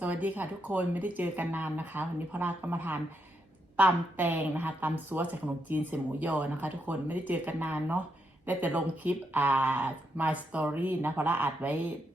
สวัสดีค่ะทุกคนไม่ได้เจอกันนานนะคะ วันนี้พ่อราก็มาทานตำแตงนะคะตำซัวใส่ขนมจีนใส่หมูยอนะคะ ทุกคนไม่ได้เจอกันนานเนาะได้แต่ลงคลิปอ่า my story นะพ่อราอัดไว้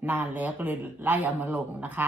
นานแล้วก็เลยไล่เอามาลงนะคะ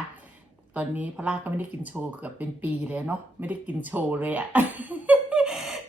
ตอนนี้พ่อราก็ไม่ได้กินโชว์เกือบเป็นปีแล้วเนาะไม่ได้กินโชว์เลยอะ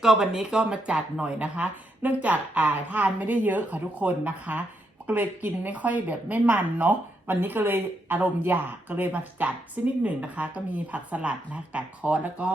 ก็วันนี้ก็มาจัดหน่อยนะคะ เนื่องจากอ่าทานไม่ได้เยอะค่ะทุกคนนะคะก็เลยกินไม่ค่อยแบบไม่มันเนาะ วันนี้ก็เลยอารมณ์อยากก็เลยมาจัดสักนิดหนึ่งนะคะ ก็มีผักสลัดนะกัดคอสแล้วก็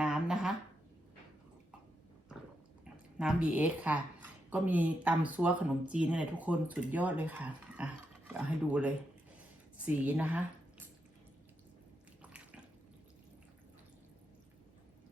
น้ำนะคะ น้ำ BX ค่ะ ก็มีตำซัวขนมจีนนี่แหละทุกคนสุดยอดเลยค่ะอะเดี๋ยวให้ดูเลย สีนะคะ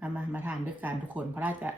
ามามาทานด้วยกันทุกคน เพราะเราจะ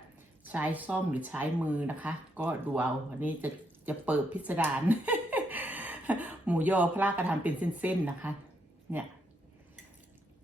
ใช้ซ่อมหรือใช้มือนะคะ ก็ดูเอาวันนี้จะจะเปิดพิสดาร หมูยอพลากระทำเป็นเส้นๆนะคะ เนี่ย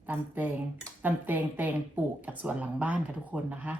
ตำแตงตำแตงแตงปลูกจากสวนหลังบ้านค่ะทุกคนนะคะ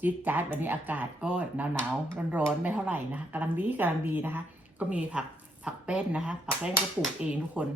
จิ๊ดจ๊าดวันนี้อากาศก็หนาวหนาวร้อนๆไม่เท่าไหร่นะคะกำลังดีกำลังดีนะคะ ก็มีผักผักแป้นนะคะ ผักแป้นก็ปลูกเองทุกคน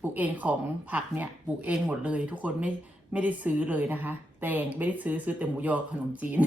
ปลูกเองของผักเนี่ยปลูกเองหมดเลย ทุกคนไม่ไม่ได้ซื้อเลยนะคะ แตงไม่ได้ซื้อซื้อแต่หมูยอขนมจีน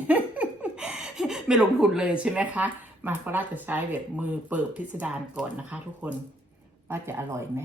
ไม่ลงทุนเลยใช่ไหมคะ มาก็ราจะใช้แบบมือเปิดพิสดารก่อนนะคะ ทุกคนว่าจะอร่อยไหม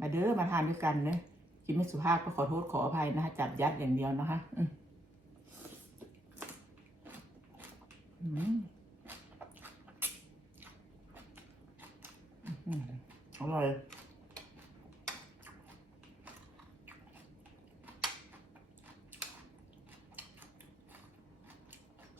มาเด้อมาทานด้วยกันเนอะกินไม่สุภาพก็ขอโทษขออภัยนะคะจับยัดอย่างเดียวนะคะอืมอร่อย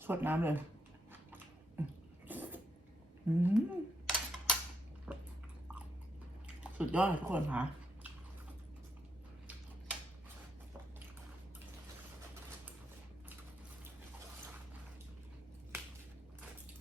สดน้ำเลย สุดยอดทุกคนค่ะ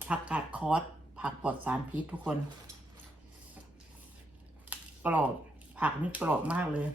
ผักกาดคอสผักปลอดสารพิษทุกคน กรอบ ผักนี่กรอบมากเลย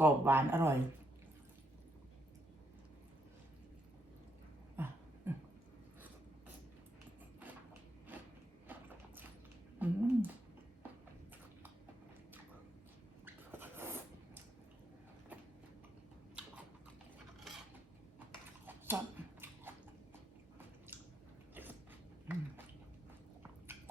กรอบหวานอร่อย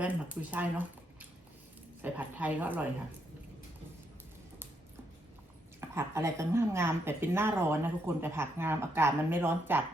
แป้นผักกุยช่ายเนาะใส่ผัดไทยก็อร่อยค่ะ ผักอะไรก็งามงามแต่เป็นหน้าร้อนนะทุกคนแต่ผักงามอากาศมันไม่ร้อนจัด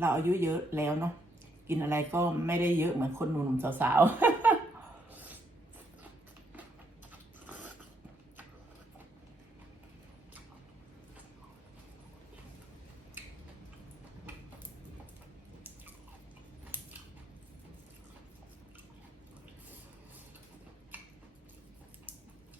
เราอายุเยอะแล้วเนาะกินอะไรก็ไม่ได้เยอะเหมือนคนหนุ่มสาว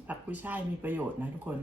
ผักกุ้ยช่ายมีประโยชน์นะทุกคน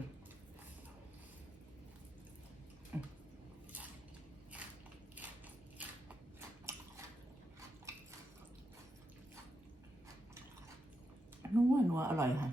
นัวนัวอร่อยค่ะ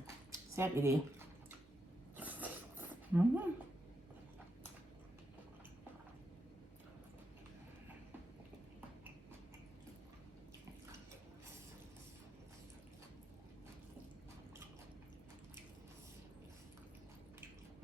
แซ่บอีดี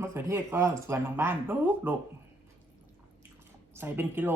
มะเขือเทศก็สวนของบ้านดกดกใส่เป็นกิโล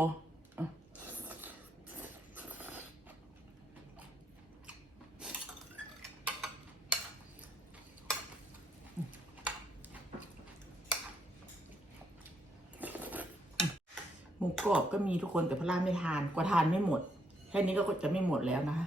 หมูกรอบก็มีทุกคนแต่พล่าไม่ทานกว่าทานไม่หมด แค่นี้ก็จะไม่หมดแล้วนะะ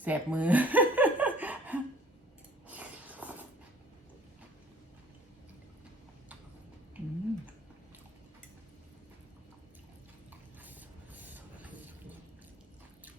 แสบมือ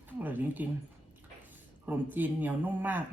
อร่อยจริงๆขนมจีนเหนียวนุ่มมาก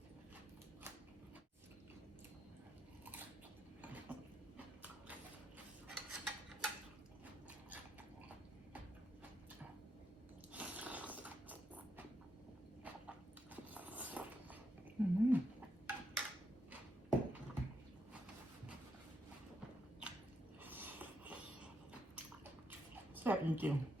แ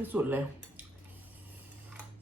ที่สุดเลย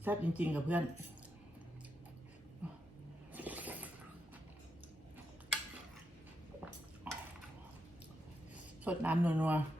แซ่บจริง ๆ กับเพื่อน สดน้ำนัวๆ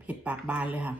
เผ็ดปากบานเลยค่ะ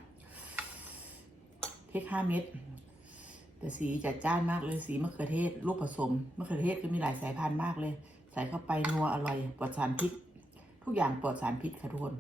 พริกห้าเม็ด แต่สีจัดจ้านมากเลย สีมะเขือเทศ ลูกผสม มะเขือเทศก็มีหลายสายพันธุ์มากเลย ใส่เข้าไปนัวอร่อยปลอดสารพิษ ทุกอย่างปลอดสารพิษค่ะทุกคน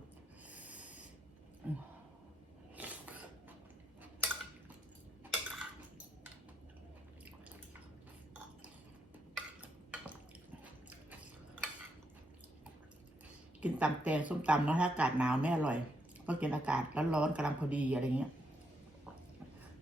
กินตำแตงส้มตำเนาะถ้าอากาศหนาวไม่อร่อย ก็กินอากาศร้อนๆกำลังพอดีอะไรเงี้ย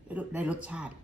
ได้รสได้รสชาติ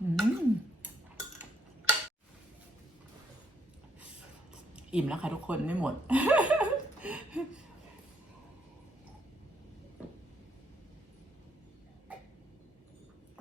อืม อิ่มแล้วค่ะทุกคนไม่หมด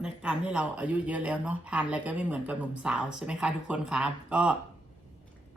ในการที่เราอายุเยอะแล้วเนาะทานอะไรก็ไม่เหมือนกับหนุ่มสาวใช่ไหมคะทุกคนคะก็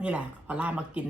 นี่แหละพอล่ามากิน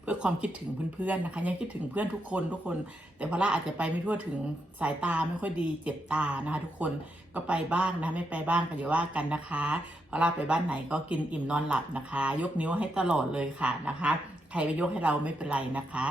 เพื่อความคิดถึงเพื่อนๆนะคะ ยังคิดถึงเพื่อนทุกคนทุกคน แต่พอล่าอาจจะไปไม่ทั่วถึงสายตาไม่ค่อยดีเจ็บตานะคะ ทุกคน ก็ไปบ้างนะไม่ไปบ้างก็อย่าว่ากันนะคะพอล่าไปบ้านไหนก็กินอิ่มนอนหลับนะคะ ยกนิ้วให้ตลอดเลยค่ะนะคะ ใครไปยกให้เราไม่เป็นไรนะคะ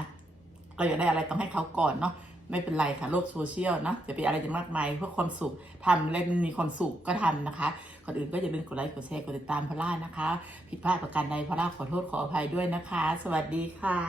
เราอยากได้อะไรต้องให้เขาก่อนเนาะไม่เป็นไรค่ะโลกโซเชียลเนาะจะเป็นอะไรจะมากมายเพื่อความสุขทำแล้วมันมีความสุขก็ทำนะคะคนอื่นก็อย่าลืมกดไลค์กดแชร์กดติดตามพอล่านะคะ ผิดพลาดประการใดพอล่าขอโทษขออภัยด้วยนะคะ สวัสดีค่ะ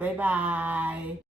บ๊ายบาย